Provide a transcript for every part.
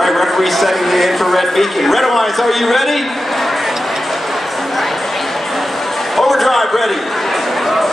Right, referee setting the infrared beacon. Red Alliance, are you ready? Overdrive, ready.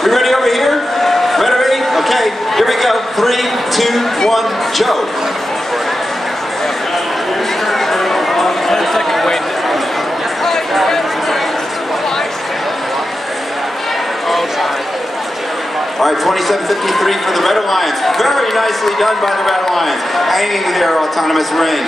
You ready over here? Ready? Okay, here we go. Three, two, one, Joe. All right, 2753 for the Red Alliance. Very nicely done by the Red Alliance. Hanging there, autonomous ring,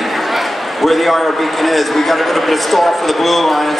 where the IR beacon is. We got a little bit of stall for the Blue Alliance.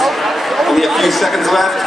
Only a few seconds left.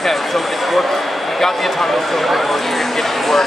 Okay, so it's. We got the autonomous vehicle mode. You're gonna get it to work.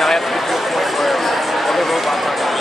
Now I have to get to a point where other robots are gonna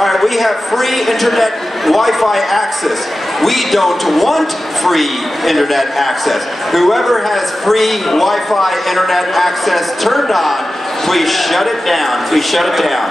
All right, we have free internet Wi-Fi access. We don't want free internet access. Whoever has free Wi-Fi internet access turned on, please shut it down. Please shut it down.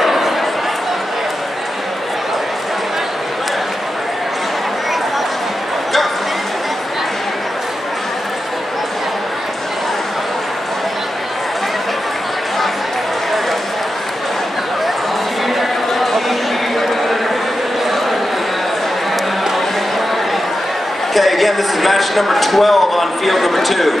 Okay, again, this is match number 12 on field number two.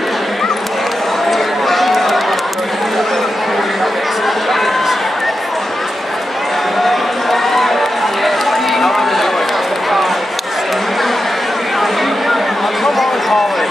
Come on, Holly.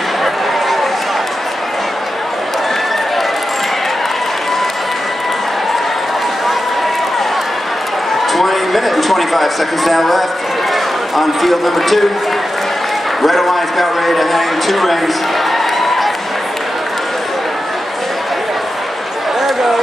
20 minute and 25 seconds now left on field number two. Red Alliance about ready to hang two rings. There we go.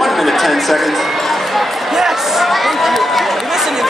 One minute, 10 seconds. Yes! Thank you. You're listening.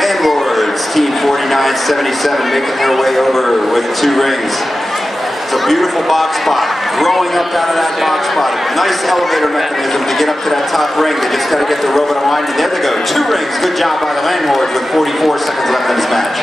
LANLords, Team 4977, making their way over with two rings. It's a beautiful box spot, growing up out of that box spot. Nice elevator mechanism to get up to that top ring. They just got to get the robot aligned, and there they go. Two rings. Good job by the LANLords with 44 seconds left in this match.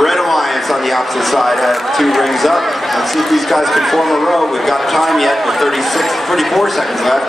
Red Alliance on the opposite side have two rings up. Let's see if these guys can form a row. We've got time yet with 36, 34 seconds left.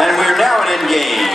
And we're now in endgame.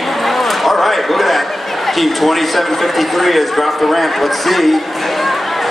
All right, look at that. Team 2753 has dropped the ramp. Let's see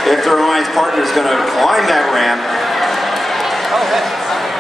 if their alliance partner is going to climb that ramp.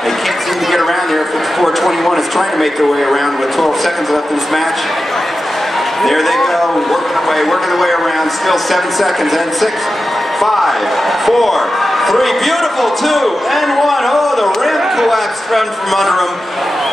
They can't seem to get around there. 5421 is trying to make their way around with 12 seconds left in this match. There they go, working their way, working their way around. Still seven seconds and six, five, four, three, beautiful, two, and one. Oh, the ramp collapsed from from under them.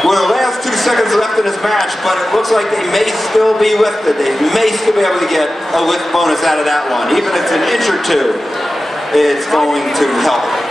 With the last two seconds left in match, but it looks like they may still be lifted. They may still be able to get a lift bonus out of that one. Even if it's an inch or two, it's going to help.